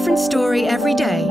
different story every day.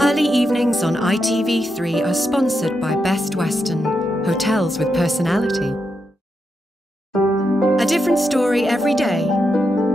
Early evenings on ITV3 are sponsored by Best Western, hotels with personality. A different story every day.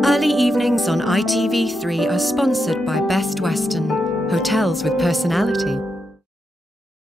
Early evenings on ITV3 are sponsored by Best Western, hotels with personality.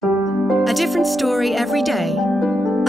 A different story every day.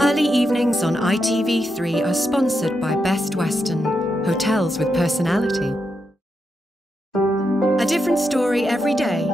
Early evenings on ITV3 are sponsored by Best Western, hotels with personality. Different story every day.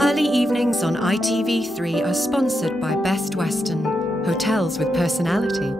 Early evenings on ITV3 are sponsored by Best Western, hotels with personality.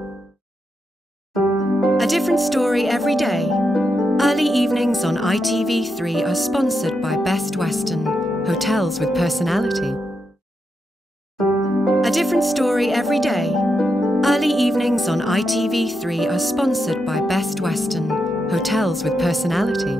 A different story every day. Early evenings on ITV3 are sponsored by Best Western, hotels with personality. A different story every day. Early evenings on ITV3 are sponsored by Best Western, hotels with personality.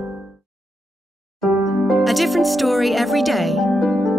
Different story every day.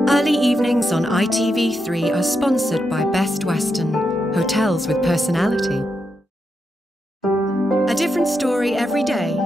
Early evenings on ITV3 are sponsored by Best Western, hotels with personality. A different story every day.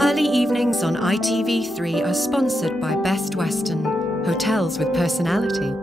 Early evenings on ITV3 are sponsored by Best Western, hotels with personality.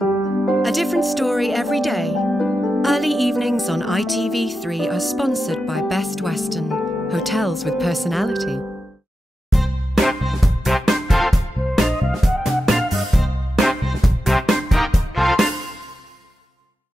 A different story every day. Early evenings on ITV3 are sponsored by Best Western, hotels with personality.